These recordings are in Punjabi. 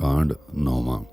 ਕਾਂਡ ਨੌਵਾਂ।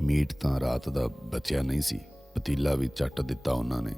ਮੀਟ ਤਾਂ ਰਾਤ ਦਾ ਬਚਿਆ ਨਹੀਂ ਸੀ। ਪਤੀਲਾ ਵੀ ਚੱਟ ਦਿੱਤਾ ਉਹਨਾਂ ਨੇ।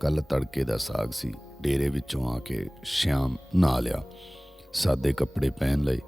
ਕੱਲ ਤੜਕੇ ਦਾ ਸਾਗ ਸੀ। ਡੇਰੇ ਵਿੱਚੋਂ ਆ ਕੇ ਸ਼ਾਮ ਨਹਾ ਲਿਆ। ਸਾਦੇ ਕੱਪੜੇ ਪਹਿਨ ਲਏ।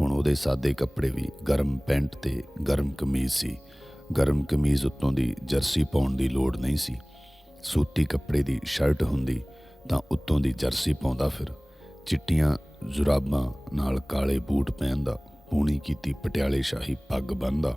ਹੁਣ ਉਹਦੇ ਸਾਦੇ ਕੱਪੜੇ ਵੀ ਗਰਮ ਪੈਂਟ ਤੇ ਗਰਮ ਕਮੀਜ਼ ਸੀ। ਗਰਮ ਕਮੀਜ਼ ਉੱਤੋਂ ਦੀ ਜਰਸੀ ਪਾਉਣ ਦੀ ਲੋੜ ਨਹੀਂ ਸੀ। ਸੂਤੀ ਕੱਪੜੇ ਦੀ ਸ਼ਰਟ ਹੁੰਦੀ ਤਾਂ ਉੱਤੋਂ ਦੀ ਜਰਸੀ ਪਾਉਂਦਾ ਫਿਰ। ਚਿੱਟੀਆਂ, ਜੁਰਾਬਾਂ ਨਾਲ ਕਾਲੇ ਬੂਟ ਪਹਿਨਦਾ। ਪੂਣੀ ਕੀਤੀ ਪਟਿਆਲੇ ਸ਼ਾਹੀ ਪੱਗ ਬੰਨਦਾ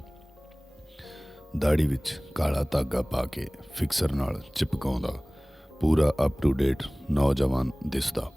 ਦਾੜੀ ਵਿੱਚ ਕਾਲਾ ਧਾਗਾ ਪਾ ਕੇ ਫਿਕਸਰ ਨਾਲ ਚਿਪਕਾਉਂਦਾ, ਪੂਰਾ ਅਪ ਟੂ ਡੇਟ ਨੌਜਵਾਨ ਦਿਸਦਾ।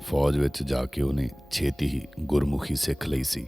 ਫੌਜ ਵਿੱਚ ਜਾ ਕੇ ਉਹਨੇ ਛੇਤੀ ਹੀ ਗੁਰਮੁਖੀ ਸਿੱਖ ਲਈ ਸੀ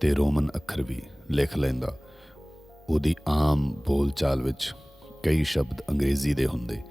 ਤੇ ਰੋਮਨ ਅੱਖਰ ਵੀ ਲਿਖ ਲੈਂਦਾ। ਉਹਦੀ ਆਮ ਬੋਲਚਾਲ ਵਿੱਚ ਕਈ ਸ਼ਬਦ ਅੰਗਰੇਜ਼ੀ ਦੇ ਹੁੰਦੇ।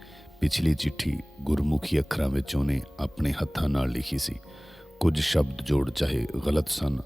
ਪਿਛਲੀ ਚਿੱਠੀ ਗੁਰਮੁਖੀ ਅੱਖਰਾਂ ਵਿੱਚ ਉਹਨੇ ਆਪਣੇ ਹੱਥਾਂ ਨਾਲ ਲਿਖੀ ਸੀ। ਕੁਝ ਸ਼ਬਦ ਜੋੜ ਚਾਹੇ ਗਲਤ ਸਨ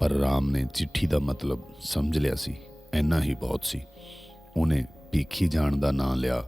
ਪਰ ਰਾਮ ਨੇ ਚਿੱਠੀ ਦਾ ਮਤਲਬ ਸਮਝ ਲਿਆ ਸੀ, ਇੰਨਾ ਹੀ ਬਹੁਤ ਸੀ। ਉਹਨੇ ਭੀਖੀ ਜਾਣ ਦਾ ਨਾਂ ਲਿਆ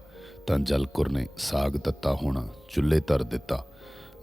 ਤਾਂ ਜਲਕੁਰ ਨੇ ਸਾਗ ਤੱਤਾ ਹੋਣਾ ਚੁੱਲ੍ਹੇ ਧਰ ਦਿੱਤਾ।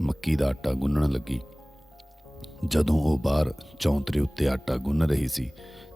ਮੱਕੀ ਦਾ ਆਟਾ ਗੁੰਨਣ ਲੱਗੀ। ਜਦੋਂ ਉਹ ਬਾਹਰ ਚੌਂਤਰੇ ਉੱਤੇ ਆਟਾ ਗੁੰਨ ਰਹੀ ਸੀ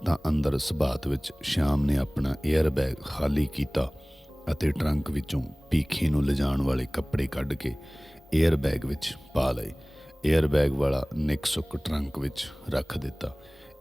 ਤਾਂ ਅੰਦਰ ਸੁਭਾਤ ਵਿੱਚ ਸ਼ਾਮ ਨੇ ਆਪਣਾ 에ਅਰ ਬੈਗ ਖਾਲੀ ਕੀਤਾ ਅਤੇ ਟਰੰਕ ਵਿੱਚੋਂ ਭੀਖੀ ਨੂੰ ਲਿਜਾਣ ਵਾਲੇ ਕੱਪੜੇ ਕੱਢ ਕੇ 에ਅਰ ਬੈਗ ਵਿੱਚ ਪਾ ਲਏ। 에ਅਰਬੈਗ ਵਾਲਾ ਨਿਕਸੁਕ ਟਰੰਕ ਵਿੱਚ ਰੱਖ ਦਿੱਤਾ।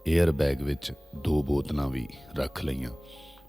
에ਅਰਬੈਗ ਵਿੱਚ ਦੋ ਬੋਤਲਾਂ ਵੀ ਰੱਖ ਲਈਆਂ।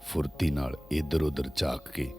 ਫੁਰਤੀ ਨਾਲ ਇੱਧਰ ਉੱਧਰ ਝਾਕ ਕੇ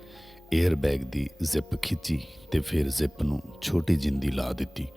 에ਅਰਬੈਗ ਦੀ ਜ਼ਿਪ ਖਿੱਚੀ ਤੇ ਫਿਰ ਜ਼ਿਪ ਨੂੰ ਛੋਟੀ ਜਿੰਦੀ ਲਾ ਦਿੱਤੀ।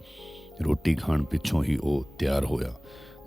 ਰੋਟੀ ਖਾਣ ਪਿੱਛੋਂ ਹੀ ਉਹ ਤਿਆਰ ਹੋਇਆ।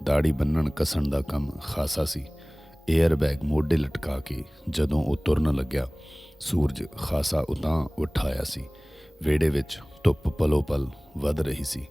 ਦਾੜੀ ਬੰਨਣ ਕਸਣ ਦਾ ਕੰਮ ਖਾਸਾ ਸੀ। 에ਅਰਬੈਗ ਮੋਢੇ ਲਟਕਾ ਕੇ ਜਦੋਂ ਉਹ ਤੁਰਨ ਲੱਗਿਆ, ਸੂਰਜ ਖਾਸਾ ਉਤਾਂ ਉਠਾਇਆ ਸੀ। ਵੇੜੇ ਵਿੱਚ ਧੁੱਪ ਪਲੋ ਪਲ ਵੱਧ ਰਹੀ ਸੀ।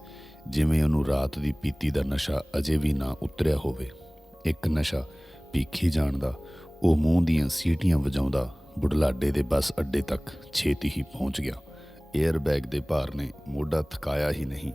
ਜਿਵੇਂ ਉਹਨੂੰ ਰਾਤ ਦੀ ਪੀਤੀ ਦਾ ਨਸ਼ਾ ਅਜੇ ਵੀ ਨਾ ਉਤਰਿਆ ਹੋਵੇ। ਇੱਕ ਨਸ਼ਾ ਭੀਖੀ ਜਾਣਦਾ, ਉਹ ਮੂੰਹ ਦੀਆਂ ਸੀਟੀਆਂ ਵਜਾਉਂਦਾ, ਬੁਢਲਾਡੇ ਦੇ ਬੱਸ ਅੱਡੇ ਤੱਕ ਛੇਤੀ ਹੀ ਪਹੁੰਚ ਗਿਆ। 에ਅਰ ਬੈਗ ਦੇ ਭਾਰ ਨੇ ਮੋਢਾ ਥਕਾਇਆ ਹੀ ਨਹੀਂ।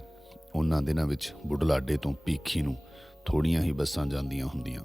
ਉਹਨਾਂ ਦਿਨਾਂ ਵਿੱਚ ਬੁਢਲਾਡੇ ਤੋਂ ਭੀਖੀ ਨੂੰ ਥੋੜੀਆਂ ਹੀ ਬੱਸਾਂ ਜਾਂਦੀਆਂ ਹੁੰਦੀਆਂ।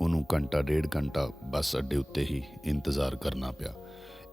ਉਹਨੂੰ ਘੰਟਾ ਡੇਢ ਘੰਟਾ ਬੱਸ ਅੱਡੇ ਉੱਤੇ ਹੀ ਇੰਤਜ਼ਾਰ ਕਰਨਾ ਪਿਆ।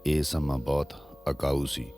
ਇਹ ਸਮਾਂ ਬਹੁਤ ਅਕਾਊ ਸੀ।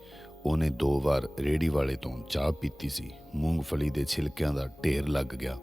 ਉਹਨੇ ਦੋ ਵਾਰ ਰੇੜੀ ਵਾਲੇ ਤੋਂ ਚਾਹ ਪੀਤੀ ਸੀ। ਮੂੰਗਫਲੀ ਦੇ ਛਿਲਕਿਆਂ ਦਾ ਢੇਰ ਲੱਗ ਗਿਆ।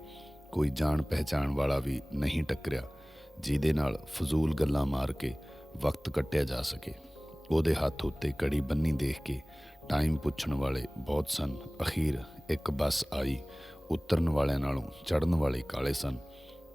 ਕੋਈ ਜਾਣ ਪਹਿਚਾਣ ਵਾਲਾ ਵੀ ਨਹੀਂ ਟੱਕਰਿਆ, ਜਿਹਦੇ ਨਾਲ ਫਜ਼ੂਲ ਗੱਲਾਂ ਮਾਰ ਕੇ ਵਕਤ ਕੱਟਿਆ ਜਾ ਸਕੇ। ਉਹਦੇ ਹੱਥ ਉੱਤੇ ਕੜੀ ਬੰਨੀ ਦੇਖ ਕੇ ਟਾਈਮ ਪੁੱਛਣ ਵਾਲੇ ਬਹੁਤ ਸਨ। ਅਖੀਰ ਇੱਕ ਬੱਸ ਆਈ। ਉਤਰਨ ਵਾਲਿਆਂ ਨਾਲੋਂ ਚੜਨ ਵਾਲੇ ਕਾਲੇ ਸਨ।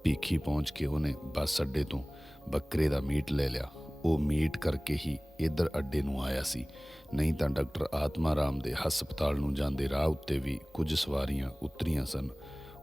ਭੀਖੀ ਪਹੁੰਚ ਕੇ ਉਹਨੇ ਬੱਸ ਅੱਡੇ ਤੋਂ ਬੱਕਰੇ ਦਾ ਮੀਟ ਲੈ ਲਿਆ। ਉਹ ਮੀਟ ਕਰਕੇ ਹੀ ਇਧਰ ਅੱਡੇ ਨੂੰ ਆਇਆ ਸੀ। ਨਹੀਂ ਤਾਂ ਡਾਕਟਰ ਆਤਮਾ ਰਾਮ ਦੇ ਹਸਪਤਾਲ ਨੂੰ ਜਾਂਦੇ ਰਾਹ ਉੱਤੇ ਵੀ ਕੁਝ ਸਵਾਰੀਆਂ ਉਤਰੀਆਂ ਸਨ।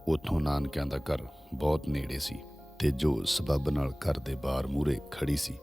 ਉੱਥੋਂ ਨਾਨਕਿਆਂ ਦਾ ਘਰ ਬਹੁਤ ਨੇੜੇ ਸੀ ਤੇ ਜੋ ਸਬੱਬ ਨਾਲ ਘਰ ਦੇ ਬਾਹਰ ਮੂਰੇ ਖੜੀ ਸੀ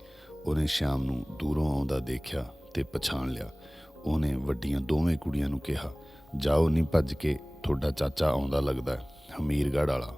ਉਹਨੇ ਸ਼ਾਮ ਨੂੰ ਦੂਰੋਂ ਆਉਂਦਾ ਦੇਖਿਆ ਤੇ ਪਛਾਣ ਲਿਆ। ਉਹਨੇ ਵੱਡੀਆਂ ਦੋਵੇਂ ਕੁੜੀਆਂ ਨੂੰ ਕਿਹਾ ਜਾਓ ਨਹੀਂ ਭੱਜ ਕੇ ਤੁਹਾਡਾ ਚਾਚਾ ਆਉਂਦਾ ਲੱਗਦਾ ਹੈ, ਹਮੀਰਗੜ੍ਹ ਵਾਲਾ।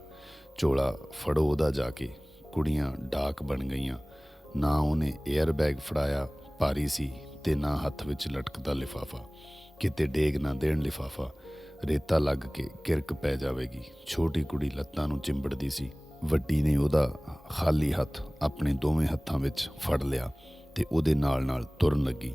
ਝੋਲਾ ਫੜੋ ਉਹਦਾ ਜਾ ਕੇ। ਕੁੜੀਆਂ ਡਾਕ ਬਣ ਗਈਆਂ। ਨਾ ਉਹਨੇ 에ਅਰ ਬੈਗ ਫੜਾਇਆ ਭਾਰੀ ਸੀ। ਤੇ ਨਾ ਹੱਥ ਵਿੱਚ ਲਟਕਦਾ ਲਿਫਾਫਾ, ਕਿਤੇ ਡੇਗ ਨਾ ਦੇਣ ਲਿਫਾਫਾ। ਰੇਤਾ ਲੱਗ ਕੇ ਕਿਰਕ ਪੈ ਜਾਵੇਗੀ। ਛੋਟੀ ਕੁੜੀ ਲੱਤਾਂ ਨੂੰ ਚਿੰਬੜਦੀ ਸੀ। ਵੱਡੀ ਨੇ ਉਹਦਾ ਖਾਲੀ ਹੱਥ ਆਪਣੇ ਦੋਵੇਂ ਹੱਥਾਂ ਵਿੱਚ ਫੜ ਲਿਆ ਤੇ ਉਹਦੇ ਨਾਲ ਨਾਲ ਤੁਰਨ ਲੱਗੀ।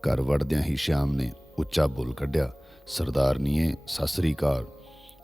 ਘਰ ਵੜਦਿਆਂ ਹੀ ਸ਼ਾਮ ਨੇ ਉੱਚਾ ਬੋਲ ਕੱਢਿਆ ਸਰਦਾਰਨੀਏ ਸਤਿ ਸ੍ਰੀ ਅਕਾਲ।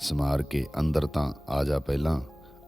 ਸਮਾਰ ਕੇ ਅੰਦਰ ਤਾਂ ਆ ਜਾ ਪਹਿਲਾਂ,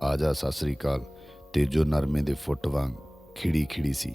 ਆ ਜਾ ਸਤਿ ਸ੍ਰੀ ਅਕਾਲ। ਤੇ ਜੋ ਨਰਮੇ ਦੇ ਫੁੱਟ ਵਾਂਗ ਖਿੜੀ ਖਿੜੀ ਸੀ।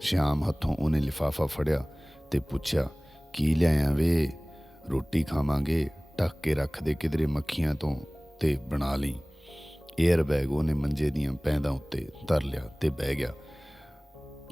ਸ਼ਾਮ ਹੱਥੋਂ ਉਹਨੇ ਲਿਫਾਫਾ ਫੜਿਆ ਤੇ ਪੁੱਛਿਆ, ਕੀ ਲਿਆਇਆ ਵੇ? ਰੋਟੀ ਖਾਵਾਂਗੇ? ਢੱਕ ਕੇ ਰੱਖ ਦੇ ਕਿਧਰੇ ਮੱਖੀਆਂ ਤੋਂ ਤੇ ਬਣਾ ਲਈ। 에ਅਰ ਬੈਗ ਉਹਨੇ ਮੰਜੇ ਦੀਆਂ ਪੈਂਦਾ ਉੱਤੇ ਧਰ ਲਿਆ ਤੇ ਬਹਿ ਗਿਆ।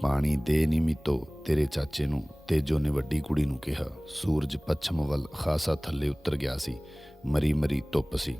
ਪਾਣੀ ਦੇ ਨੀ ਮੀਤੋ ਤੇਰੇ ਚਾਚੇ ਨੂੰ ਤੇਜੋ ਨੇ ਵੱਡੀ ਕੁੜੀ ਨੂੰ ਕਿਹਾ, ਸੂਰਜ ਪੱਛਮ ਵੱਲ ਖਾਸਾ ਥੱਲੇ ਉਤਰ ਗਿਆ ਸੀ, ਮਰੀ ਮਰੀ ਧੁੱਪ ਸੀ।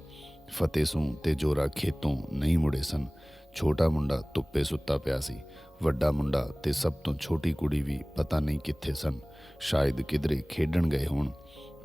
ਫਤਿਹ ਸੂ ਤੇ ਜੋਰਾ ਖੇਤੋਂ ਨਹੀਂ ਮੁੜੇ ਸਨ, ਛੋਟਾ ਮੁੰਡਾ ਧੁੱਪੇ ਸੁੱਤਾ ਪਿਆ ਸੀ। ਵੱਡਾ ਮੁੰਡਾ ਤੇ ਸਭ ਤੋਂ ਛੋਟੀ ਕੁੜੀ ਵੀ ਪਤਾ ਨਹੀਂ ਕਿੱਥੇ ਸਨ। ਸ਼ਾਇਦ ਕਿਧਰੇ ਖੇਡਣ ਗਏ ਹੋਣ।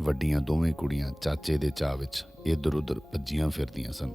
ਵੱਡੀਆਂ ਦੋਵੇਂ ਕੁੜੀਆਂ ਚਾਚੇ ਦੇ ਚਾਹ ਵਿੱਚ ਇੱਧਰ ਉੱਧਰ ਭੱਜੀਆਂ ਫਿਰਦੀਆਂ ਸਨ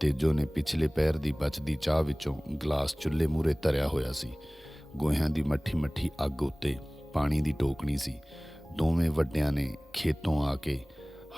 ਤੇਜੋ ਨੇ ਪਿਛਲੇ ਪੈਰ ਦੀ ਬਚਦੀ ਚਾਹ ਵਿੱਚੋਂ ਗਲਾਸ ਚੁੱਲ੍ਹੇ ਮੂਰੇ ਧਰਿਆ ਹੋਇਆ ਸੀ। ਗੋਹਿਆਂ ਦੀ ਮੱਠੀ ਮੱਠੀ ਅੱਗ ਉੱਤੇ ਪਾਣੀ ਦੀ ਟੋਕਣੀ ਸੀ। ਦੋਵੇਂ ਵੱਡਿਆਂ ਨੇ ਖੇਤੋਂ ਆ ਕੇ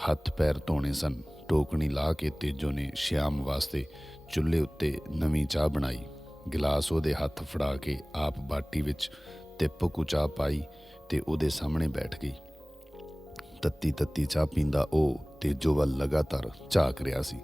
ਹੱਥ ਪੈਰ ਧੋਣੇ ਸਨ। ਟੋਕਣੀ ਲਾ ਕੇ ਤੇਜੋ ਨੇ ਸ਼ਿਆਮ ਵਾਸਤੇ ਚੁੱਲ੍ਹੇ ਉੱਤੇ ਨਵੀਂ ਚਾਹ ਬਣਾਈ। ਗਲਾਸ ਉਹਦੇ ਹੱਥ ਫੜਾ ਕੇ ਆਪ ਬਾਟੀ ਵਿੱਚ ਤਿੱਪ ਕੁ ਚਾਹ ਪਾਈ ਤੇ ਉਹਦੇ ਸਾਹਮਣੇ ਬੈਠ ਗਈ। ਤੱਤੀ ਤੱਤੀ ਚਾਹ ਪੀਂਦਾ ਉਹ ਤੇਜੋ ਵੱਲ ਲਗਾਤਾਰ ਝਾਕ ਰਿਹਾ ਸੀ।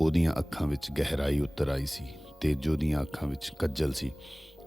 ਉਹਦੀਆਂ ਅੱਖਾਂ ਵਿੱਚ ਗਹਿਰਾਈ ਉਤਰ ਆਈ ਸੀ। ਤੇਜੋ ਦੀਆਂ ਅੱਖਾਂ ਵਿੱਚ ਕੱਜਲ ਸੀ।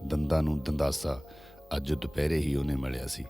ਦੰਦਾਂ ਨੂੰ ਦੰਦਾਸਾ ਅੱਜ ਦੁਪਹਿਰੇ ਹੀ ਉਹਨੇ ਮਲਿਆ ਸੀ।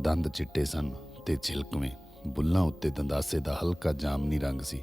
ਦੰਦ ਚਿੱਟੇ ਸਨ ਤੇ ਛਿਲਕਵੇਂ ਬੁੱਲਾਂ ਉੱਤੇ ਦੰਦਾਸੇ ਦਾ ਹਲਕਾ ਜਾਮਨੀ ਰੰਗ ਸੀ।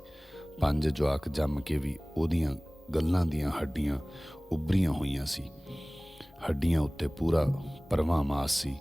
ਪੰਜ ਜਵਾਕ ਜੰਮ ਕੇ ਵੀ ਉਹਦੀਆਂ ਗੱਲਾਂ ਦੀਆਂ ਹੱਡੀਆਂ ਉੱਭਰੀਆਂ ਹੋਈਆਂ ਸੀ। ਹੱਡੀਆਂ ਉੱਤੇ ਪੂਰਾ ਪਰਵਾ ਮਾਸ ਸੀ।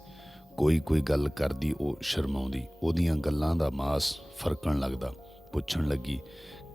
ਕੋਈ ਕੋਈ ਗੱਲ ਕਰਦੀ ਉਹ ਸ਼ਰਮਾਉਂਦੀ। ਉਹਦੀਆਂ ਗੱਲਾਂ ਦਾ ਮਾਸ ਫਰਕਣ ਲੱਗਦਾ। ਪੁੱਛਣ ਲੱਗੀ,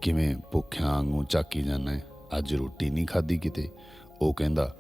ਕਿਵੇਂ ਭੁੱਖਿਆਂ ਵਾਂਗੂ ਝਾਕੀ ਜਾਂਦਾ ਹੈ ਅੱਜ ਰੋਟੀ ਨਹੀਂ ਖਾਧੀ ਕਿਤੇ? ਉਹ ਕਹਿੰਦਾ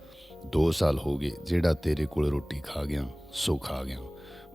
2 ਸਾਲ ਹੋ ਗਏ, ਜਿਹੜਾ ਤੇਰੇ ਕੋਲ ਰੋਟੀ ਖਾ ਗਿਆ, ਸੋ ਖਾ ਗਿਆ।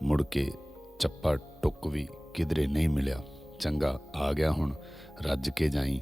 ਮੁੜ ਕੇ ਚੱਪਾ ਟੁੱਕ ਵੀ ਕਿਧਰੇ ਨਹੀਂ ਮਿਲਿਆ। ਚੰਗਾ, ਆ ਗਿਆ ਹੁਣ। ਰੱਜ ਕੇ ਜਾਈ।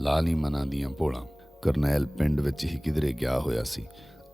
ਲਾਲ ਹੀ ਮਨਾਂ ਦੀਆਂ ਭੋਲਾਂ। ਕਰਨੈਲ ਪਿੰਡ ਵਿੱਚ ਹੀ ਕਿਧਰੇ ਗਿਆ ਹੋਇਆ ਸੀ।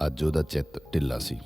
ਅੱਜ ਉਹਦਾ ਚਿੱਤ ਢਿੱਲਾ ਸੀ।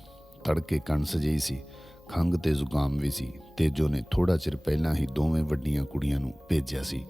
ਤੜਕੇ ਕਣਸ ਜਿਹੀ ਸੀ। ਖੰਘ ਤੇ ਜ਼ੁਕਾਮ ਵੀ ਸੀ। ਤੇਜੋ ਨੇ ਥੋੜਾ ਚਿਰ ਪਹਿਲਾਂ ਹੀ ਦੋਵੇਂ ਵੱਡੀਆਂ ਕੁੜੀਆਂ ਨੂੰ ਭੇਜਿਆ ਸੀ।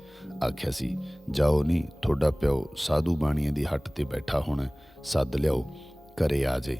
ਆਖਿਆ ਸੀ, ਜਾਓ ਨਹੀਂ ਤੁਹਾਡਾ ਪਿਓ ਸਾਧੂ ਬਾਣੀਆਂ ਦੀ ਹੱਟ ਤੇ ਬੈਠਾ ਹੋਣਾ। ਸੱਦ ਲਿਆਓ, ਘਰੇ ਆ ਜੇ।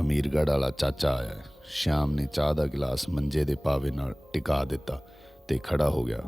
ਹਮੀਰਗੜ ਵਾਲਾ ਚਾਚਾ ਆਇਆ ਸ਼ਾਮ ਨੇ ਚਾਹ ਦਾ ਗਲਾਸ ਮੰਜੇ ਦੇ ਪਾਵੇ ਨਾਲ ਟਿਕਾ ਦਿੱਤਾ ਤੇ ਖੜਾ ਹੋ ਗਿਆ।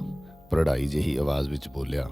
ਪੜਾਈ ਜਿਹੀ ਆਵਾਜ਼ ਵਿੱਚ ਬੋਲਿਆ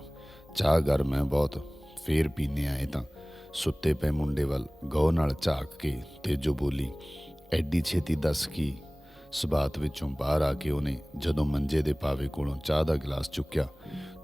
ਚਾਹ ਗਰਮ ਹੈ ਬਹੁਤ, ਫੇਰ ਪੀਨੇ ਆਏ ਤਾਂ। ਸੁੱਤੇ ਪਏ ਮੁੰਡੇ ਵੱਲ ਗੌ ਨਾਲ ਝਾਕ ਕੇ ਤੇਜੋ ਬੋਲੀ, ਐਡੀ ਛੇਤੀ ਦੱਸ ਕੀ? ਸਬਾਤ ਵਿੱਚੋਂ ਬਾਹਰ ਆ ਕੇ ਉਹਨੇ ਜਦੋਂ ਮੰਜੇ ਦੇ ਪਾਵੇ ਕੋਲੋਂ ਚਾਹ ਦਾ ਗਲਾਸ ਚੁੱਕਿਆ,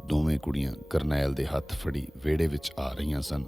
ਦੋਵੇਂ ਕੁੜੀਆਂ ਕਰਨੈਲ ਦੇ ਹੱਥ ਫੜੀ ਵਿਹੜੇ ਵਿੱਚ ਆ ਰਹੀਆਂ ਸਨ,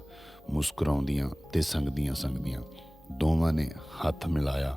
ਮੁਸਕਰਾਉਂਦੀਆਂ ਤੇ ਸੰਗਦੀਆਂ ਸੰਗਦੀਆਂ। ਦੋਵਾਂ ਨੇ ਹੱਥ ਮਿਲਾਇਆ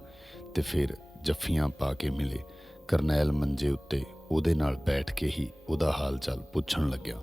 ਤੇ ਫਿਰ ਜੱਫੀਆਂ ਪਾ ਕੇ ਮਿਲੇ। ਕਰਨੈਲ ਮੰਜੇ ਉੱਤੇ ਉਹਦੇ ਨਾਲ ਬੈਠ ਕੇ ਹੀ ਉਹਦਾ ਹਾਲ ਚਾਲ ਪੁੱਛਣ ਲੱਗਿਆ।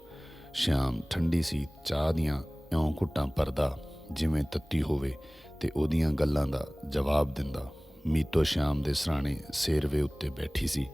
ਸ਼ਾਮ ਠੰਡੀ ਸੀ, ਚਾਹ ਦੀਆਂ ਇਉਂ ਘੁੱਟਾਂ ਪਰਦਾ ਜਿਵੇਂ ਤੱਤੀ ਹੋਵੇ ਤੇ ਉਹਦੀਆਂ ਗੱਲਾਂ ਦਾ ਜਵਾਬ ਦਿੰਦਾ। ਮੀਤੋ ਸ਼ਾਮ ਦੇ ਸਰਾਣੇ ਸੇਰਵੇ ਉੱਤੇ ਬੈਠੀ ਸੀ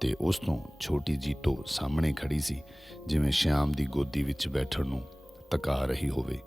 ਤੇ ਉਸ ਤੋਂ ਛੋਟੀ ਜੀਤੋ ਸਾਹਮਣੇ ਖੜੀ ਸੀ, ਜਿਵੇਂ ਸ਼ਾਮ ਦੀ ਗੋਦੀ ਵਿੱਚ ਬੈਠਣ ਨੂੰ ਤਕਾ ਰਹੀ ਹੋਵੇ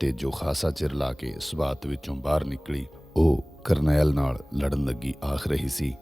ਤੇ ਜੋ ਖਾਸਾ ਚਿਰ ਲਾ ਕੇ ਸਵਾਤ ਵਿੱਚੋਂ ਬਾਹਰ ਨਿਕਲੀ, ਉਹ ਕਰਨੈਲ ਨਾਲ ਲੜਨ ਲੱਗੀ ਆਖ ਰਹੀ ਸੀ,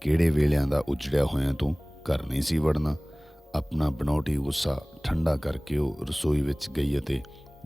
ਕਿਹੜੇ ਵੇਲਿਆਂ ਦਾ ਉਜੜਿਆ ਹੋਇਆਂ ਤੋਂ? ਘਰ ਨਹੀਂ ਸੀ ਵੜਨਾ? ਆਪਣਾ ਬਨੌਟੀ ਗੁੱਸਾ ਠੰਡਾ ਕਰਕੇ ਉਹ ਰਸੋਈ ਵਿੱਚ ਗਈ ਅਤੇ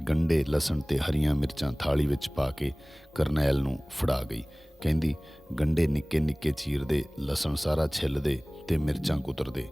ਗੰਡੇ ਲਸਣ ਤੇ ਹਰੀਆਂ ਮਿਰਚਾਂ ਥਾਲੀ ਵਿੱਚ ਪਾ ਕੇ ਕਰਨੈਲ ਨੂੰ ਫੜਾ ਗਈ। ਕਹਿੰਦੀ ਗੰਡੇ ਨਿੱਕੇ ਨਿੱਕੇ ਚੀਰਦੇ, ਲਸਣ ਸਾਰਾ ਛਿੱਲਦੇ ਤੇ ਮਿਰਚਾਂ ਕੁਤਰਦੇ।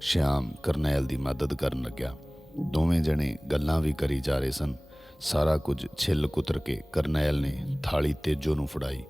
ਸ਼ਾਮ ਕਰਨੈਲ ਦੀ ਮਦਦ ਕਰਨ ਲੱਗਿਆ। ਦੋਵੇਂ ਜਣੇ ਗੱਲਾਂ ਵੀ ਕਰੀ ਜਾ ਰਹੇ ਸਨ। ਸਾਰਾ ਕੁਝ ਛਿੱਲ ਕੁਤਰ ਕੇ ਕਰਨੈਲ ਨੇ ਥਾਲੀ ਤੇਜੋ ਨੂੰ ਫੜਾਈ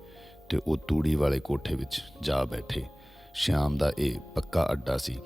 ਤੇ ਉਹ ਤੂੜੀ ਵਾਲੇ ਕੋਠੇ ਵਿੱਚ ਜਾ ਬੈਠੇ। ਸ਼ਾਮ ਦਾ ਇਹ ਪੱਕਾ ਅੱਡਾ ਸੀ।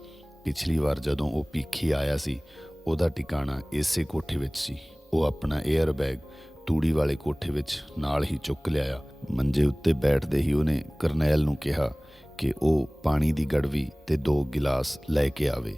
ਪਿਛਲੀ ਵਾਰ ਜਦੋਂ ਉਹ ਪੀਖੀ ਆਇਆ ਸੀ ਉਹਦਾ ਟਿਕਾਣਾ ਇਸੇ ਕੋਠੇ ਵਿੱਚ ਸੀ। ਉਹ ਆਪਣਾ 에ਅਰ ਬੈਗ ਤੂੜੀ ਵਾਲੇ ਕੋਠੇ ਵਿੱਚ ਨਾਲ ਹੀ ਚੁੱਕ ਲਿਆਇਆ। ਮੰਜੇ ਉੱਤੇ ਬੈਠਦੇ ਹੀ ਉਹਨੇ ਕਰਨੈਲ ਨੂੰ ਕਿਹਾ ਕਿ ਉਹ ਪਾਣੀ ਦੀ ਗੜਵੀ ਤੇ ਦੋ ਗਿਲਾਸ ਲੈ ਕੇ ਆਵੇ।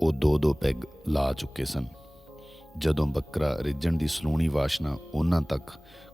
ਉਹ ਦੋ ਦੋ ਪੈਗ ਲਾ ਚੁੱਕੇ ਸਨ। ਜਦੋਂ ਬੱਕਰਾ ਰਿੱਜਣ ਦੀ ਸਲੂਣੀ ਵਾਸ਼ਨਾ ਉਹਨਾਂ ਤੱਕ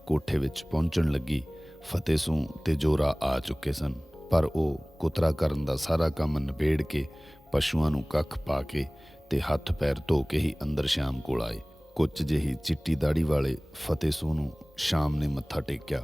ਕੋਠੇ ਵਿੱਚ ਪਹੁੰਚਣ ਲੱਗੀ, ਫਤਿਹ ਸੂ ਤੇ ਜੋਰਾ ਆ ਚੁੱਕੇ ਸਨ। ਪਰ ਉਹ ਕੁਤਰਾ ਕਰਨ ਦਾ ਸਾਰਾ ਕੰਮ ਨਿਬੇੜ ਕੇ ਪਸ਼ੂਆਂ ਨੂੰ ਕੱਖ ਪਾ ਕੇ ਤੇ ਹੱਥ ਪੈਰ ਧੋ ਕੇ ਹੀ ਅੰਦਰ ਸ਼ਾਮ ਕੋਲ ਆਏ। ਕੁੱਚ ਜਿਹੀ ਚਿੱਟੀ ਦਾੜੀ ਵਾਲੇ ਫਤਿਹ ਸੂ ਨੂੰ ਸ਼ਾਮ ਨੇ ਮੱਥਾ ਟੇਕਿਆ।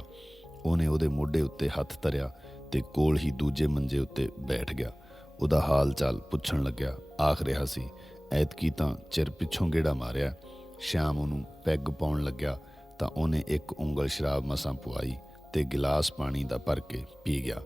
ਉਹਨੇ ਉਹਦੇ ਮੋਢੇ ਉੱਤੇ ਹੱਥ ਧਰਿਆ ਤੇ ਕੋਲ ਹੀ ਦੂਜੇ ਮੰਜੇ ਉੱਤੇ ਬੈਠ ਗਿਆ। ਉਹਦਾ ਹਾਲ ਚਾਲ ਪੁੱਛਣ ਲੱਗਿਆ। ਆਖ ਰਿਹਾ ਸੀ, ਐਤਕੀ ਤਾਂ ਚਿਰ ਪਿੱਛੋਂ ਗੇੜਾ ਮਾਰਿਆ ਸ਼ਾਮ ਉਹਨੂੰ ਪੈਗ ਪਾਉਣ ਲੱਗਿਆ ਤਾਂ ਉਹਨੇ ਇੱਕ ਉਂਗਲ ਸ਼ਰਾਬ ਮਸਾਂ ਪੁਆਈ ਤੇ ਗਿਲਾਸ ਪਾਣੀ ਦਾ ਭਰ ਕੇ ਪੀ ਗਿਆ।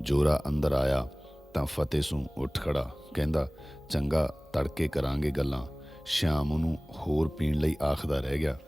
ਜੋਰਾ ਅੰਦਰ ਆਇਆ ਤਾਂ ਫਤਿਹ ਸੂ ਉੱਠ ਖੜਾ। ਕਹਿੰਦਾ, ਚੰਗਾ, ਤੜਕੇ ਕਰਾਂਗੇ ਗੱਲਾਂ। ਸ਼ਾਮ ਉਹਨੂੰ ਹੋਰ ਪੀਣ ਲਈ ਆਖਦਾ ਰਹਿ ਗਿਆ,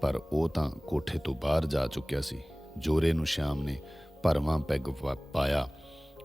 ਪਰ ਉਹ ਤਾਂ ਕੋਠੇ ਤੋਂ ਬਾਹਰ ਜਾ ਚੁੱਕਿਆ ਸੀ। ਜੋਰੇ ਨੂੰ ਸ਼ਾਮ ਨੇ ਭਰਵਾਂ ਪੈਗ ਪਾ- ਪਾਇਆ।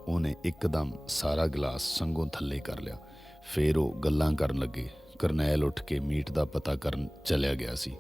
ਉਹਨੇ ਇੱਕਦਮ ਸਾਰਾ ਗਲਾਸ ਸੰਗੋਂ ਥੱਲੇ ਕਰ ਲਿਆ। ਫੇਰ ਉਹ ਗੱਲਾਂ ਕਰਨ ਲੱਗੇ। ਕਰਨੈਲ ਉੱਠ ਕੇ ਮੀਟ ਦਾ ਪਤਾ ਕਰਨ ਚਲਿਆ ਗਿਆ ਸੀ।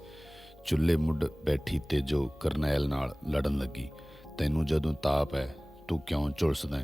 ਚੁੱਲ੍ਹੇ ਮੁੱਢ ਬੈਠੀ ਤੇ ਜੋ ਕਰਨੈਲ ਨਾਲ ਲੜਨ ਲੱਗੀ, ਤੈਨੂੰ ਜਦੋਂ ਤਾਪ ਹੈ, ਤੂੰ ਕਿਉਂ ਝੁਲਸਦਾ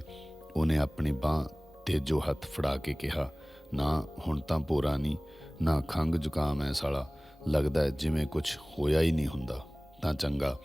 ਉਹਨੇ ਆਪਣੀ ਬਾਹ ਤੇਜੋ ਹੱਥ ਫੜਾ ਕੇ ਕਿਹਾ, ਨਾ, ਹੁਣ ਤਾਂ ਪੂਰਾ ਨਹੀਂ, ਨਾ ਖੰਗ ਜ਼ੁਕਾਮ ਐ ਸਾਲਾ, ਲੱਗਦਾ ਜਿਵੇਂ ਕੁਝ ਹੋਇਆ ਹੀ ਨਹੀਂ ਹੁੰਦਾ। ਤਾਂ ਚੰਗਾ,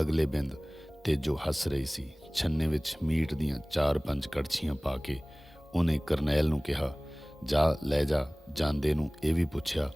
ਅਗਲੇ ਬਿੰਦ ਤੇਜੋ ਹੱਸ ਰਹੀ ਸੀ, ਛੰਨੇ ਵਿੱਚ ਮੀਟ ਦੀਆਂ ਚਾਰ ਪੰਜ ਕੜਛੀਆਂ ਪਾ ਕੇ ਉਹਨੇ ਕਰਨੈਲ ਨੂੰ ਕਿਹਾ, ਜਾ, ਲੈ ਜਾ। ਜਾਂਦੇ ਨੂੰ ਇਹ ਵੀ ਪੁੱਛਿਆ,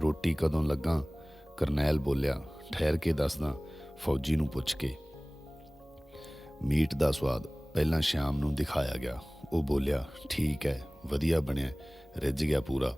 ਰੋਟੀ ਕਦੋਂ ਲੱਗਾ? ਕਰਨੈਲ ਬੋਲਿਆ, ਠਹਿਰ ਕੇ ਦੱਸਦਾ। ਫੌਜੀ ਨੂੰ ਪੁੱਛ ਕੇ, ਮੀਟ ਦਾ ਸਵਾਦ ਪਹਿਲਾਂ ਸ਼ਾਮ ਨੂੰ ਦਿਖਾਇਆ ਗਿਆ। ਉਹ ਬੋਲਿਆ, ਠੀਕ ਹੈ, ਵਧੀਆ ਬਣਿਆ, ਰਿੱਝ ਗਿਆ ਪੂਰਾ।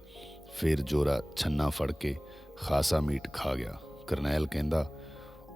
ਫਿਰ ਜੋਰਾ ਛੰਨਾ ਫੜ ਕੇ ਖਾਸਾ ਮੀਟ ਖਾ ਗਿਆ। ਕਰਨੈਲ ਕਹਿੰਦਾ,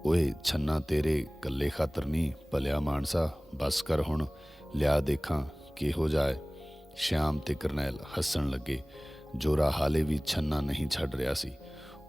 ਓਏ ਛੰਨਾ, ਤੇਰੇ ਕੱਲੇ ਖਾਤਰ ਨਹੀਂ, ਭਲਿਆ ਮਾਨਸਾ, ਬਸ ਕਰ ਹੁਣ, ਲਿਆ ਦੇਖਾਂ ਕਿਹੋ ਜਾਏ ਸ਼ਾਮ ਤੇ ਕਰਨੈਲ ਹੱਸਣ ਲੱਗੇ। ਜੋਰਾ ਹਾਲੇ ਵੀ ਛੰਨਾ ਨਹੀਂ ਛੱਡ ਰਿਹਾ ਸੀ।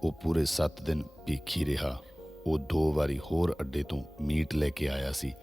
ਉਹ ਪੂਰੇ 7 ਦਿਨ ਭੀਖੀ ਰਿਹਾ। ਉਹ ਦੋ ਵਾਰੀ ਹੋਰ ਅੱਡੇ ਤੋਂ ਮੀਟ ਲੈ ਕੇ ਆਇਆ ਸੀ।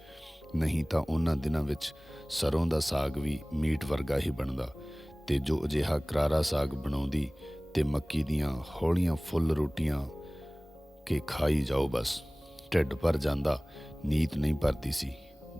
ਨਹੀਂ ਤਾਂ ਉਹਨਾਂ ਦਿਨਾਂ ਵਿੱਚ ਸਰੋਂ ਦਾ ਸਾਗ ਵੀ ਮੀਟ ਵਰਗਾ ਹੀ ਬਣਦਾ ਤੇ ਜੋ ਅਜਿਹਾ ਕਰਾਰਾ ਸਾਗ ਬਣਾਉਂਦੀ ਤੇ ਮੱਕੀ ਦੀਆਂ ਹੌਲੀਆਂ ਫੁੱਲ ਰੋਟੀਆਂ ਕਿ ਖਾਈ ਜਾਓ ਬਸ। ਢਿੱਡ ਭਰ ਜਾਂਦਾ ਨੀਤ ਨਹੀਂ ਭਰਦੀ ਸੀ।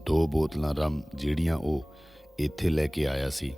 ਦੋ ਬੋਤਲਾਂ ਰਮ ਜਿਹੜੀਆਂ ਉਹ ਇੱਥੇ ਲੈ ਕੇ ਆਇਆ ਸੀ,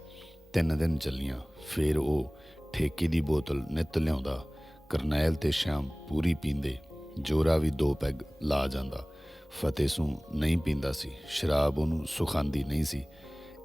ਤਿੰਨ ਦਿਨ ਚੱਲੀਆਂ। ਫਿਰ ਉਹ ਠੇਕੇ ਦੀ ਬੋਤਲ ਨਿੱਤ ਲਿਆਉਂਦਾ, ਕਰਨੈਲ ਤੇ ਸ਼ਾਮ ਪੂਰੀ ਪੀਂਦੇ, ਜੋਰਾ ਵੀ ਦੋ ਪੈਗ ਲਾ ਜਾਂਦਾ। ਫਤਿਹ ਸੂ ਨਹੀਂ ਪੀਂਦਾ ਸੀ, ਸ਼ਰਾਬ ਉਹਨੂੰ ਸੁਖਾਂਦੀ ਨਹੀਂ ਸੀ।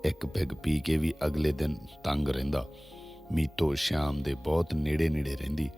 ਇੱਕ ਪੈਗ ਪੀ ਕੇ ਵੀ ਅਗਲੇ ਦਿਨ ਤੰਗ ਰਹਿੰਦਾ। ਮੀਤੋ ਸ਼ਾਮ ਦੇ ਬਹੁਤ ਨੇੜੇ ਨੇੜੇ ਰਹਿੰਦੀ।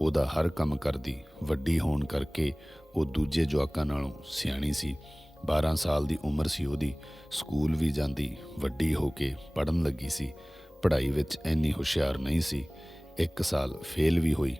ਉਹਦਾ ਹਰ ਕੰਮ ਕਰਦੀ, ਵੱਡੀ ਹੋਣ ਕਰਕੇ ਉਹ ਦੂਜੇ ਜਵਾਕਾਂ ਨਾਲੋਂ ਸਿਆਣੀ ਸੀ। 12 ਸਾਲ ਦੀ ਉਮਰ ਸੀ ਉਹਦੀ, ਸਕੂਲ ਵੀ ਜਾਂਦੀ, ਵੱਡੀ ਹੋ ਕੇ ਪੜਨ ਲੱਗੀ ਸੀ। ਪੜ੍ਹਾਈ ਵਿੱਚ ਇੰਨੀ ਹੁਸ਼ਿਆਰ ਨਹੀਂ ਸੀ। ਇੱਕ ਸਾਲ ਫੇਲ ਵੀ ਹੋਈ।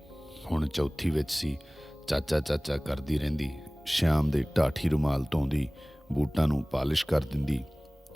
ਹੁਣ ਚੌਥੀ ਵਿੱਚ ਸੀ ਚਾਚਾ ਚਾਚਾ ਕਰਦੀ ਰਹਿੰਦੀ ਸ਼ਾਮ ਦੇ ਢਾਠੀ ਰੁਮਾਲ ਧੋਂਦੀ ਬੂਟਾਂ ਨੂੰ ਪਾਲਿਸ਼ ਕਰ ਦਿੰਦੀ।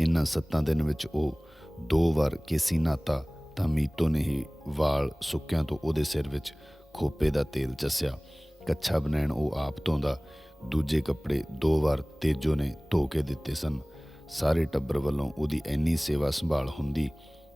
ਇਨ੍ਹਾਂ ਸੱਤਾਂ ਦਿਨ ਵਿੱਚ ਉਹ ਦੋ ਵਾਰ ਕੇਸੀ ਨਾਤਾ ਤਾਂ ਮੀਤੋ ਨੇ ਹੀ ਵਾਲ ਸੁੱਕਿਆਂ ਤੋਂ ਉਹਦੇ ਸਿਰ ਵਿੱਚ ਖੋਪੇ ਦਾ ਤੇਲ ਚੱਸਿਆ ਕੱਛਾ ਬਣਾਉਣ ਉਹ ਆਪ ਧੋਂਦਾ ਦੂਜੇ ਕੱਪੜੇ ਦੋ ਵਾਰ ਤੇਜੋ ਨੇ ਧੋ ਕੇ ਦਿੱਤੇ ਸਨ। ਸਾਰੇ ਟੱਬਰ ਵੱਲੋਂ ਉਹਦੀ ਇੰਨੀ ਸੇਵਾ ਸੰਭਾਲ ਹੁੰਦੀ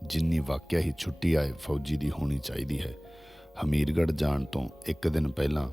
ਜਿੰਨੀ ਵਾਕਿਆ ਹੀ ਛੁੱਟੀ ਆਏ ਫੌਜੀ ਦੀ ਹੋਣੀ ਚਾਹੀਦੀ ਹੈ। ਹਮੀਰਗੜ੍ਹ ਜਾਣ ਤੋਂ ਇੱਕ ਦਿਨ ਪਹਿਲਾਂ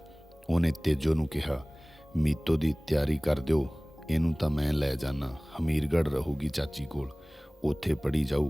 ਉਹਨੇ ਤੇਜੋ ਨੂੰ ਕਿਹਾ ਮੀਤੋ ਦੀ ਤਿਆਰੀ ਕਰ ਦਿਓ। ਇਹਨੂੰ ਤਾਂ ਮੈਂ ਲੈ ਜਾਣਾ ਹਮੀਰਗੜ੍ਹ ਰਹੂਗੀ ਚਾਚੀ ਕੋਲ। ਉੱਥੇ ਪੜੀ ਜਾਊ।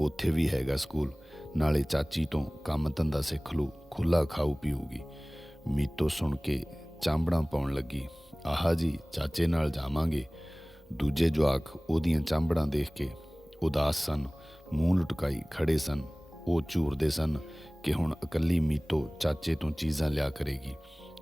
ਉੱਥੇ ਵੀ ਹੈਗਾ ਸਕੂਲ। ਨਾਲੇ ਚਾਚੀ ਤੋਂ ਕੰਮ ਧੰਦਾ ਸਿੱਖ ਲੂ ਖੁੱਲਾ ਖਾਊ ਪੀਊਗੀ। ਮੀਤੋ ਸੁਣ ਕੇ ਚਾਂਬੜਾਂ ਪਾਉਣ ਲੱਗੀ। ਆਹਾ ਜੀ, ਚਾਚੇ ਨਾਲ ਜਾਵਾਂਗੇ। ਦੂਜੇ ਜਵਾਕ ਉਹਦੀਆਂ ਚਾਂਬੜਾਂ ਦੇਖ ਕੇ ਉਦਾਸ ਸਨ। ਮੂੰਹ ਲਟਕਾਈ ਖੜੇ ਸਨ। ਉਹ ਝੂਰਦੇ ਸਨ ਕਿ ਹੁਣ ਇਕੱਲੀ ਮੀਤੋ ਚਾਚੇ ਤੋਂ ਚੀਜ਼ਾਂ ਲਿਆ ਕਰੇਗੀ।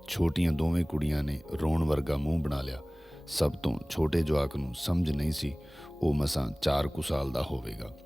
ਛੋਟੀਆਂ ਦੋਵੇਂ ਕੁੜੀਆਂ ਨੇ ਰੋਣ ਵਰਗਾ ਮੂੰਹ ਬਣਾ ਲਿਆ। ਸਭ ਤੋਂ ਛੋਟੇ ਜਵਾਕ ਨੂੰ ਸਮਝ ਨਹੀਂ ਸੀ, ਉਹ ਮਸਾਂ 4 ਕੁ ਸਾਲ ਦਾ ਹੋਵੇਗਾ।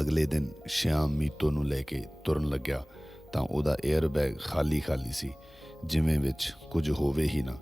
ਅਗਲੇ ਦਿਨ ਸ਼ਾਮ ਮੀਤੋ ਨੂੰ ਲੈ ਕੇ ਤੁਰਨ ਲੱਗਿਆ ਤਾਂ ਉਹਦਾ 에ਅਰ ਬੈਗ ਖਾਲੀ ਖਾਲੀ ਸੀ, ਜਿਵੇਂ ਵਿੱਚ ਕੁਝ ਹੋਵੇ ਹੀ ਨਾ।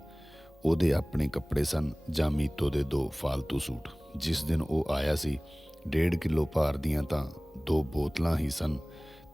ਉਹਦੇ ਆਪਣੇ ਕੱਪੜੇ ਸਨ ਜਾਂ ਮੀਤੋ ਦੇ ਦੋ ਫਾਲਤੂ ਸੂਟ। ਜਿਸ ਦਿਨ ਉਹ ਆਇਆ ਸੀ 1.5 ਕਿਲੋ ਭਾਰ ਦੀਆਂ ਤਾਂ ਦੋ ਬੋਤਲਾਂ ਹੀ ਸਨ।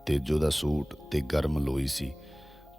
ਤੇਜੋ ਦਾ ਸੂਟ ਤੇ ਗਰਮ ਲੋਈ ਸੀ।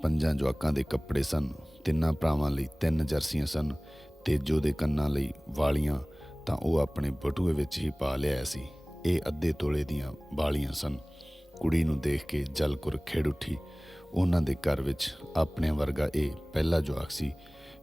ਪੰਜਾਂ ਜਵਾਕਾਂ ਦੇ ਕੱਪੜੇ ਸਨ, ਤਿੰਨਾਂ ਭਰਾਵਾਂ ਲਈ ਤਿੰਨ ਜਰਸੀਆਂ ਸਨ ਤੇਜੋ ਦੇ ਕੰਨਾਂ ਲਈ ਵਾਲੀਆਂ, ਤਾਂ ਉਹ ਆਪਣੇ ਬਟੂਏ ਵਿੱਚ ਹੀ ਪਾ ਲਿਆ ਸੀ। ਇਹ ਅੱਧੇ ਤੋਲੇ ਦੀਆਂ ਵਾਲੀਆਂ ਸਨ। ਕੁੜੀ ਨੂੰ ਦੇਖ ਕੇ ਜਲਕੁਰ ਖੇੜ ਉੱਠੀ। ਉਹਨਾਂ ਦੇ ਘਰ ਵਿੱਚ ਆਪਣੇ ਵਰਗਾ ਇਹ ਪਹਿਲਾ ਜਵਾਕ ਸੀ।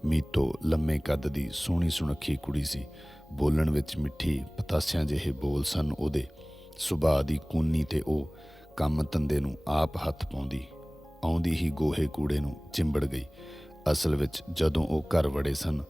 ਮੀਤੋ ਲੰਮੇ ਕੱਦ ਦੀ ਸੋਹਣੀ ਸੁਨੱਖੀ ਕੁੜੀ ਸੀ। ਬੋਲਣ ਵਿੱਚ ਮਿੱਠੀ, ਪਤਾਸਿਆਂ ਜਿਹੇ ਬੋਲ ਸਨ ਉਹਦੇ। ਸੁਭਾਅ ਦੀ ਕੂਨੀ ਤੇ ਉਹ ਕੰਮ ਧੰਦੇ ਨੂੰ ਆਪ ਹੱਥ ਪਾਉਂਦੀ। ਆਉਂਦੀ ਹੀ ਗੋਹੇ ਕੂੜੇ ਨੂੰ ਚਿੰਬੜ ਗਈ। ਅਸਲ ਵਿੱਚ ਜਦੋਂ ਉਹ ਘਰ ਵੜੇ ਸਨ,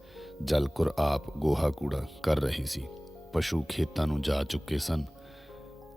ਜਲਕੁਰ ਆਪ ਗੋਹਾ ਕੂੜਾ ਕਰ ਰਹੀ ਸੀ। ਪਸ਼ੂ ਖੇਤਾਂ ਨੂੰ ਜਾ ਚੁੱਕੇ ਸਨ।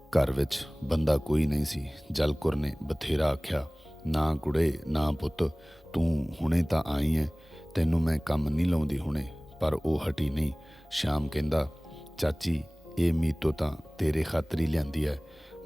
ਘਰ ਵਿੱਚ ਬੰਦਾ ਕੋਈ ਨਹੀਂ ਸੀ। ਜਲਕੁਰ ਨੇ ਬਥੇਰਾ ਆਖਿਆ, ਨਾ ਕੁੜੇ, ਨਾ ਪੁੱਤ, ਤੂੰ ਹੁਣੇ ਤਾਂ ਆਈ ਐ ਤੈਨੂੰ ਮੈਂ ਕੰਮ ਨਹੀਂ ਲਾਉਂਦੀ ਹੁਣੇ, ਪਰ ਉਹ ਹਟੀ ਨਹੀਂ। ਸ਼ਾਮ ਕਹਿੰਦਾ, ਚਾਚੀ, ਇਹ ਮੀਤੋ ਤਾਂ ਤੇਰੇ ਖਾਤਰ ਲਿਆਂਦੀ ਐ।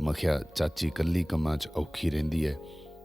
ਮਖਿਆ ਚਾਚੀ ਕੱਲੀ ਕੰਮਾਂ 'ਚ ਔਖੀ ਰਹਿੰਦੀ ਐ।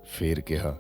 ਫੇਰ ਕਿਹਾ,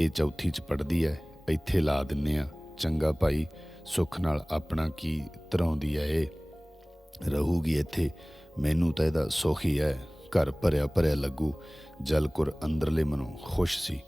ਇਹ ਚੌਥੀ 'ਚ ਪੜਦੀ ਐ, ਇੱਥੇ ਲਾ ਦਿੰਨੇ ਆ। ਚੰਗਾ ਭਾਈ, ਸੁੱਖ ਨਾਲ ਆਪਣਾ ਕੀ ਤਰਾਉਂਦੀ ਐ ਇਹ? ਰਹੂਗੀ ਇੱਥੇ, ਮੈਨੂੰ ਤਾਂ ਇਹਦਾ ਸੁੱਖ ਹੀ ਹੈ ਘਰ ਭਰਿਆ ਭਰਿਆ ਲੱਗੂ, ਜਲਕੁਰ ਅੰਦਰਲੇ ਮਨੋਂ ਖੁਸ਼ ਸੀ।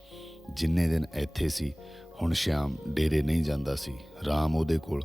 ਜਿੰਨੇ ਦਿਨ ਇੱਥੇ ਸੀ, ਹੁਣ ਸ਼ਾਮ ਡੇਰੇ ਨਹੀਂ ਜਾਂਦਾ ਸੀ। ਰਾਮ ਉਹਦੇ ਕੋਲ,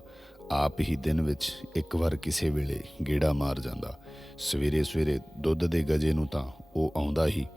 ਆਪ ਹੀ ਦਿਨ ਵਿੱਚ ਇੱਕ ਵਾਰ ਕਿਸੇ ਵੇਲੇ ਗੇੜਾ ਮਾਰ ਜਾਂਦਾ। ਸਵੇਰੇ ਸਵੇਰੇ ਦੁੱਧ ਦੇ ਗਜੇ ਨੂੰ ਤਾਂ ਉਹ ਆਉਂਦਾ ਹੀ।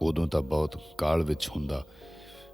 ਉਦੋਂ ਤਾਂ ਬਹੁਤ ਕਾਲ ਵਿੱਚ ਹੁੰਦਾ,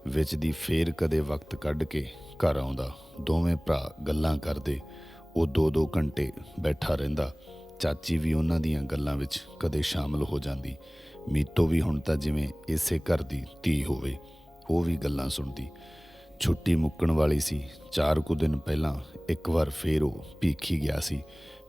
ਵਿੱਚ ਦੀ ਫੇਰ ਕਦੇ ਵਕਤ ਕੱਢ ਕੇ ਘਰ ਆਉਂਦਾ। ਦੋਵੇਂ ਭਰਾ ਗੱਲਾਂ ਕਰਦੇ, ਉਹ ਦੋ ਦੋ ਘੰਟੇ ਬੈਠਾ ਰਹਿੰਦਾ। ਚਾਚੀ ਵੀ ਉਹਨਾਂ ਦੀਆਂ ਗੱਲਾਂ ਵਿੱਚ ਕਦੇ ਸ਼ਾਮਲ ਹੋ ਜਾਂਦੀ। ਮੀਤੋ ਵੀ ਹੁਣ ਤਾਂ ਜਿਵੇਂ ਇਸੇ ਘਰ ਦੀ ਧੀ ਹੋਵੇ, ਉਹ ਵੀ ਗੱਲਾਂ ਸੁਣਦੀ। ਛੁੱਟੀ ਮੁੱਕਣ ਵਾਲੀ ਸੀ, ਚਾਰ ਕੁ ਦਿਨ ਪਹਿਲਾਂ ਇੱਕ ਵਾਰ ਫੇਰ ਉਹ ਭੀਖੀ ਗਿਆ ਸੀ।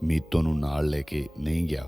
ਮੀਤੋ ਨੂੰ ਨਾਲ ਲੈ ਕੇ ਨਹੀਂ ਗਿਆ।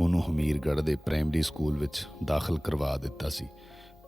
ਉਹਨੂੰ ਹਮੀਰਗੜ੍ਹ ਦੇ ਪ੍ਰਾਇਮਰੀ ਸਕੂਲ ਵਿੱਚ ਦਾਖਲ ਕਰਵਾ ਦਿੱਤਾ ਸੀ।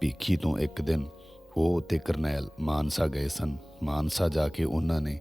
ਭੀਖੀ ਤੋਂ ਇੱਕ ਦਿਨ ਉਹ ਤੇ ਕਰਨੈਲ ਮਾਨਸਾ ਗਏ ਸਨ। ਮਾਨਸਾ ਜਾ ਕੇ ਉਹਨਾਂ ਨੇ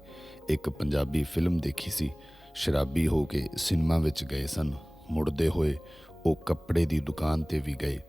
ਇੱਕ ਪੰਜਾਬੀ ਫਿਲਮ ਦੇਖੀ ਸੀ। ਸ਼ਰਾਬੀ ਹੋ ਕੇ ਸਿਨੇਮਾ ਵਿੱਚ ਗਏ ਸਨ। ਮੁੜਦੇ ਹੋਏ ਉਹ ਕੱਪੜੇ ਦੀ ਦੁਕਾਨ ਤੇ ਵੀ ਗਏ।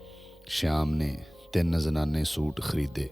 ਸ਼ਾਮ ਨੇ ਤਿੰਨ ਜ਼ਨਾਨੇ ਸੂਟ ਖਰੀਦੇ।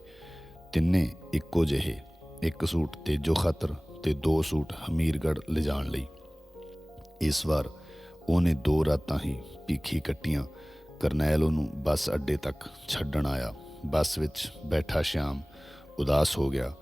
ਤਿੰਨੇ ਇੱਕੋ ਜਿਹੇ। ਇੱਕ ਸੂਟ ਤੇਜੋ ਖਾਤਰ ਤੇ ਦੋ ਸੂਟ ਹਮੀਰਗੜ੍ਹ ਲਿਜਾਣ ਲਈ। ਇਸ ਵਾਰ ਉਹਨੇ ਦੋ ਰਾਤਾਂ ਹੀ ਭੀਖੀ ਕੱਟੀਆਂ। ਕਰਨੈਲ ਉਹਨੂੰ ਬੱਸ ਅੱਡੇ ਤੱਕ ਛੱਡਣ ਆਇਆ। ਬੱਸ ਵਿੱਚ ਬੈਠਾ ਸ਼ਾਮ ਉਦਾਸ ਹੋ ਗਿਆ।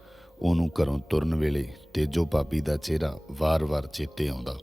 ਉਹਨੂੰ ਘਰੋਂ ਤੁਰਨ ਵੇਲੇ ਤੇਜੋ ਭਾਬੀ ਦਾ ਚਿਹਰਾ ਵਾਰ-ਵਾਰ ਚੇਤੇ ਆਉਂਦਾ।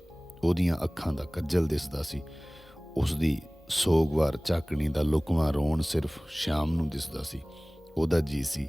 ਉਹਦੀਆਂ ਅੱਖਾਂ ਦਾ ਕੱਜਲ ਦਿਸਦਾ ਸੀ। ਉਸ ਦੀ ਸੋਗਵਾਰ ਝਾਕਣੀ ਦਾ ਲੁਕਵਾਂ ਰੋਣ ਸਿਰਫ ਸ਼ਾਮ ਨੂੰ ਦਿਸਦਾ ਸੀ। ਉਹਦਾ ਜੀ ਸੀ।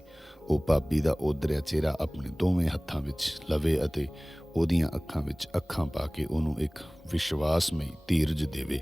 ਉਹ ਭਾਬੀ ਦਾ ਉਧਰਿਆ ਚਿਹਰਾ ਆਪਣੇ ਦੋਵੇਂ ਹੱਥਾਂ ਵਿੱਚ ਲਵੇ ਅਤੇ ਉਹਦੀਆਂ ਅੱਖਾਂ ਵਿੱਚ ਅੱਖਾਂ ਪਾ ਕੇ ਉਹਨੂੰ ਇੱਕ ਵਿਸ਼ਵਾਸਮਈ ਧੀਰਜ ਦੇਵੇ।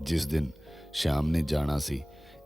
ਜਿਸ ਦਿਨ ਸ਼ਾਮ ਨੇ ਜਾਣਾ ਸੀ,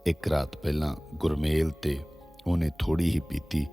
ਇੱਕ ਰਾਤ ਪਹਿਲਾਂ ਗੁਰਮੇਲ ਤੇ ਉਹਨੇ ਥੋੜੀ ਹੀ ਪੀਤੀ।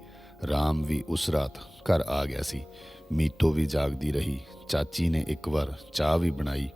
ਰਾਮ ਵੀ ਉਸ ਰਾਤ ਘਰ ਆ ਗਿਆ ਸੀ। ਮੀਤੋ ਵੀ ਜਾਗਦੀ ਰਹੀ। ਚਾਚੀ ਨੇ ਇੱਕ ਵਾਰ ਚਾਹ ਵੀ ਬਣਾਈ।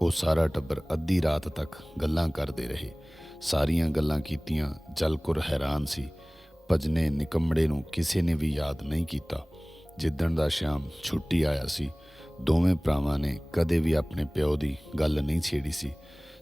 ਉਹ ਸਾਰਾ ਟੱਬਰ ਅੱਧੀ ਰਾਤ ਤੱਕ ਗੱਲਾਂ ਕਰਦੇ ਰਹੇ। ਸਾਰੀਆਂ ਗੱਲਾਂ ਕੀਤੀਆਂ ਜਲਕੁਰ ਹੈਰਾਨ ਸੀ। ਭਜਨੇ ਨਿਕੰਮੜੇ ਨੂੰ ਕਿਸੇ ਨੇ ਵੀ ਯਾਦ ਨਹੀਂ ਕੀਤਾ। ਜਿੱਦਣ ਦਾ ਸ਼ਾਮ ਛੁੱਟੀ ਆਇਆ ਸੀ, ਦੋਵੇਂ ਭਰਾਵਾਂ ਨੇ ਕਦੇ ਵੀ ਆਪਣੇ ਪਿਓ ਦੀ ਗੱਲ ਨਹੀਂ ਛੇੜੀ ਸੀ।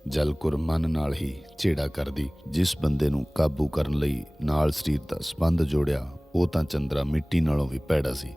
ਜਲਕੁਰ ਮਨ ਨਾਲ ਹੀ ਝੇੜਾ ਕਰਦੀ, ਜਿਸ ਬੰਦੇ ਨੂੰ ਕਾਬੂ ਕਰਨ ਲਈ ਨਾਲ ਸਰੀਰ ਦਾ ਸੰਬੰਧ ਜੋੜਿਆ, ਉਹ ਤਾਂ ਚੰਦਰਾ ਮਿੱਟੀ ਨਾਲੋਂ ਵੀ ਭੈੜਾ ਸੀ।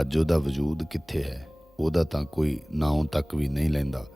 ਅੱਜ ਉਹਦਾ ਵਜੂਦ ਕਿੱਥੇ ਹੈ, ਉਹਦਾ ਤਾਂ ਕੋਈ ਨਾਉ ਤੱਕ ਵੀ ਨਹੀਂ ਲੈਂਦਾ।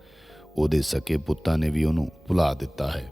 ਉਹਦੇ ਸਕੇ ਪੁੱਤਾਂ ਨੇ ਵੀ ਉਹਨੂੰ ਭੁਲਾ ਦਿੱਤਾ ਹੈ।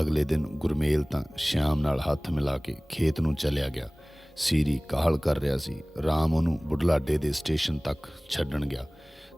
ਅਗਲੇ ਦਿਨ ਗੁਰਮੇਲ ਤਾਂ ਸ਼ਾਮ ਨਾਲ ਹੱਥ ਮਿਲਾ ਕੇ ਖੇਤ ਨੂੰ ਚਲਿਆ ਗਿਆ। ਸੀਰੀ ਕਾਹਲ ਕਰ ਰਿਹਾ ਸੀ। ਰਾਮ ਉਹਨੂੰ ਬੁਢਲਾਡੇ ਦੇ ਸਟੇਸ਼ਨ ਤੱਕ ਛੱਡਣ ਗਿਆ।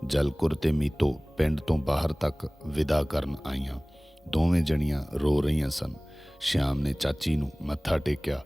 ਜਲਕੁਰ ਤੇ ਮੀਤੋ ਪਿੰਡ ਤੋਂ ਬਾਹਰ ਤੱਕ ਵਿਦਾ ਕਰਨ ਆਈਆਂ। ਦੋਵੇਂ ਜਣੀਆਂ ਰੋ ਰਹੀਆਂ ਸਨ। ਸ਼ਾਮ ਨੇ ਚਾਚੀ ਨੂੰ ਮੱਥਾ ਟੇਕਿਆ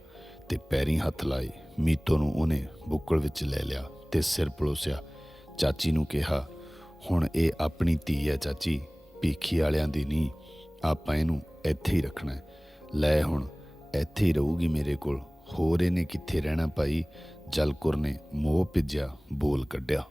ਤੇ ਪੈਰੀਂ ਹੱਥ ਲਾਏ। ਮੀਤੋ ਨੂੰ ਉਹਨੇ ਬੁੱਕਲ ਵਿੱਚ ਲੈ ਲਿਆ ਤੇ ਸਿਰ ਪਲੋਸਿਆ। ਚਾਚੀ ਨੂੰ ਕਿਹਾ, ਹੁਣ ਇਹ ਆਪਣੀ ਧੀ ਹੈ ਚਾਚੀ, ਭੀਖੀ ਵਾਲਿਆਂ ਦੀ ਨਹੀਂ। ਆਪਾਂ ਇਹਨੂੰ ਇੱਥੇ ਹੀ ਰੱਖਣਾ ਲੈ ਹੁਣ, ਇੱਥੇ ਹੀ ਰਹੂਗੀ ਮੇਰੇ ਕੋਲ। ਹੋਰ ਇਹਨੇ ਕਿੱਥੇ ਰਹਿਣਾ ਭਾਈ? ਜਲਕੁਰ ਨੇ ਮੋਹ ਭਿੱਜਿਆ ਬੋਲ ਕੱਢਿਆ।